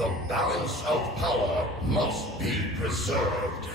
The balance of power must be preserved.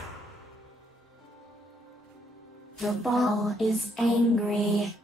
The ball is angry.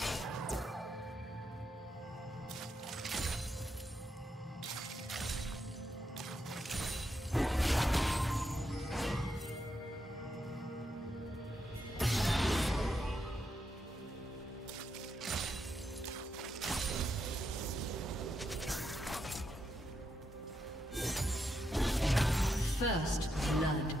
First blood.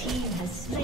Team has slain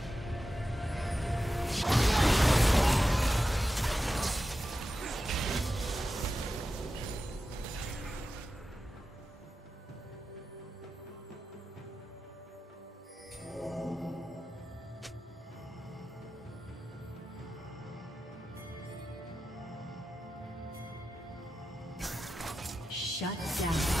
Shut down.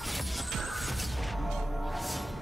うん。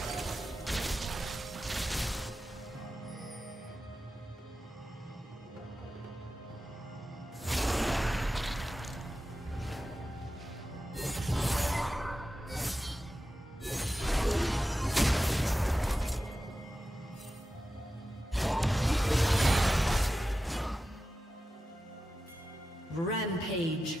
Rampage.